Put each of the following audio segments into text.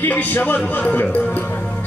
ਇੱਕ ਇੱਕ ਸ਼ਬਦ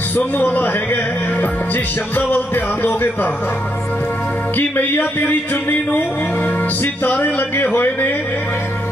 ਸੁਣਨ ਵਾਲਾ ਹੈਗਾ ਹੈ। ਜੇ ਸ਼ਬਦਾਂ ਵੱਲ ਧਿਆਨ ਦੋਗੇ ਤਾਂ ਕਿ ਮਈਆ ਤੇਰੀ ਚੁੰਨੀ ਨੂੰ ਸਿਤਾਰੇ ਲੱਗੇ ਹੋਏ ਨੇ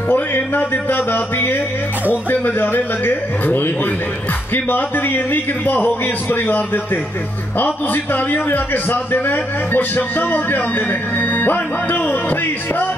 ਔਰ ਇੰਨਾ ਦਿੱਤਾ ਦਾਤੀਏ ਹੁਣ ਤੇ ਨਜ਼ਾਰੇ ਲੱਗੇ ਹੋਏ ਹੋਏ ਨੇ ਕਿ ਮਾਂ ਤੇਰੀ ਇੰਨੀ ਕਿਰਪਾ ਹੋ ਗਈ ਇਸ ਪਰਿਵਾਰ ਦੇ ਉੱਤੇ ਆ ਤੁਸੀਂ ਤਾਲੀਆਂ ਵਜਾ ਕੇ ਸਾਥ ਦੇਣਾ ਹੈ, ਉਹ ਸ਼ਬਦਾਂ ਵੱਲ ਧਿਆਨ ਦੇਣਾ 1 2 3 ਸਟਾਰਟ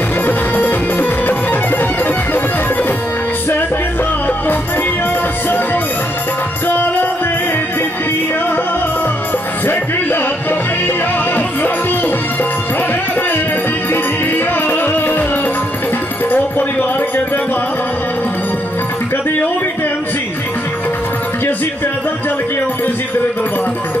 ਤੇਰੇ ਦਰਬਾਰ ਤੇ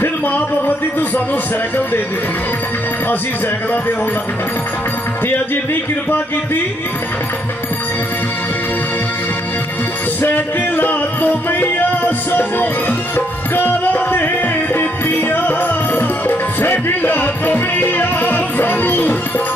ਫਿਰ ਮਾਂ ਭਗਵਤੀ ਤੂੰ ਸਾਨੂੰ ਸਾਈਕਲ ਦੇ ਦੇ ਅਸੀਂ ਸਾਈਕਲਾਂ ਤੇ ਆਉਣ ਲੱਗ ਪਏ ਤੇ ਅੱਜ ਇੰਨੀ ਕਿਰਪਾ ਕੀਤੀ ਸਾਈਕਲਾਂ ਤੋਂ ਮਈਆ ਸਾਨੂੰ ਕਾਰਾਂ ਦੇ ਦਿੱਤੀਆਂ ਸਗਲਾ ਕਮੀਆਂ ਸਾਨੂੰ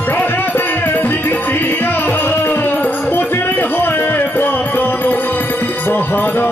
ਕਰੇ ਦੇ ਦਿੱਤੀਆਂ खाना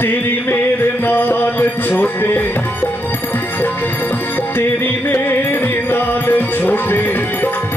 तेरी मेरे नाल छोटे, तेरी मेरे नाल छोटे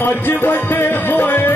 अज बड़े होए।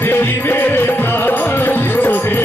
तेरी मेरे नाल छोटे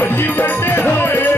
अज बड़े होए।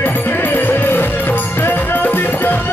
तेरा दिल ना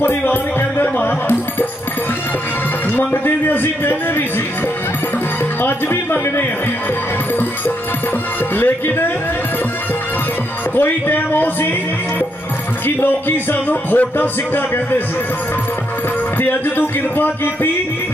परिवार के अंदर माँ मंगते भी असं पहले भी सी लेकिन ਟਾਈਮ ਉਹ ਸੀ ਕਿ ਲੋਕੀ ਸਾਨੂੰ ਖੋਟਾ ਸਿੱਕਾ ਕਹਿੰਦੇ ਸੀ ਤੇ ਅੱਜ ਤੂੰ ਕਿਰਪਾ ਕੀਤੀ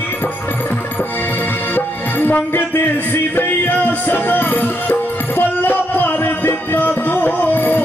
ਮੰਗਦੇ ਸੀ ਨਈਆ ਸਦਾ ਪੱਲਾ ਭਰ ਦਿੱਤਾ ਤੂੰ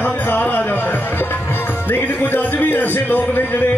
हकदार आ जाता है। लेकिन कुछ अज भी ऐसे लोग ने जोड़े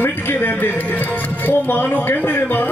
मिट के रहते हैं वो माँ कहते ने, माँ,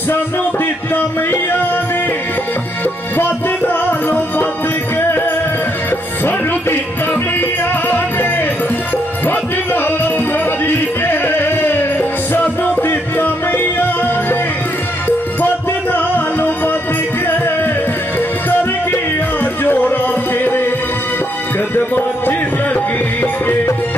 सानू दिता मैया ने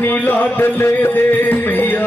मनी लाट ले दे भैया।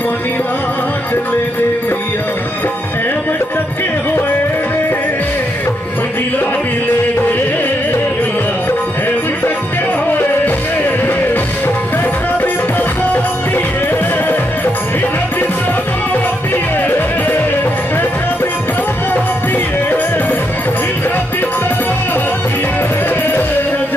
मनी लाट ले दे भैया। एवं टके होए मनी लाट ले दे।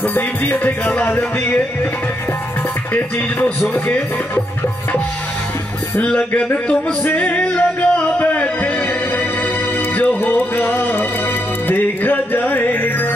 ਸੰਦੀਪ ਜੀ ਇੱਥੇ ਗੱਲ ਆ ਜਾਂਦੀ ਏ। ਇਹ ਚੀਜ਼ ਨੂੰ ਸੁਣ ਕੇ लगन तुमसे लगा बैठे जो होगा देखा जाएगा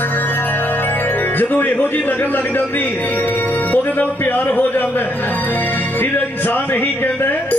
ਜਦੋਂ ਇਹੋ ਜੀ ਲੱਗਣ ਲੱਗ ਜਾਂਦੀ ਉਹਦੇ ਨਾਲ ਪਿਆਰ ਹੋ ਜਾਂਦਾ ਹੈ। ਫਿਰ ਇਨਸਾਨ ਇਹੀ ਕਹਿੰਦਾ ਹੈ,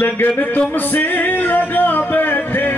लगन तुमसे लगा बैठे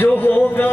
जो होगा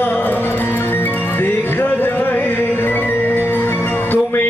देखा जाएगा तुम्हें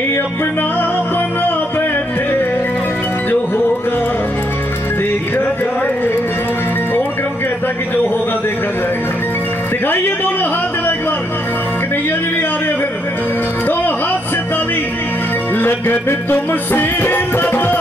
लगन तुमसे लगा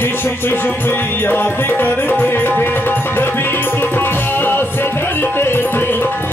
किशम किशम याद करते थे। नबी तुम्हारा से डरते थे।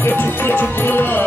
चुप चुप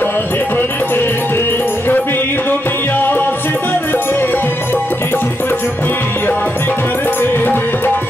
राहें भरते थे। कभी दुनिया से डरते थे। किशम किशम याद करते थे।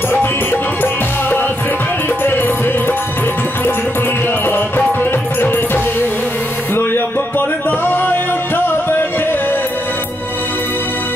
नबी दुनिया से डरते थे। चुप चुप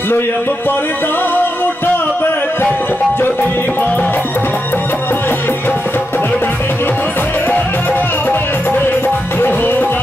লইয়াব পর্দা উঠাবে যদি মা Oh,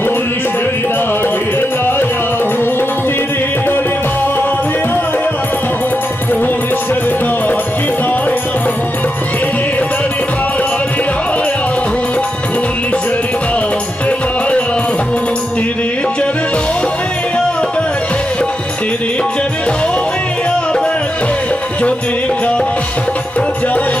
जाए।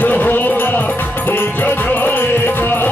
जो होगा ठीक जाएगा।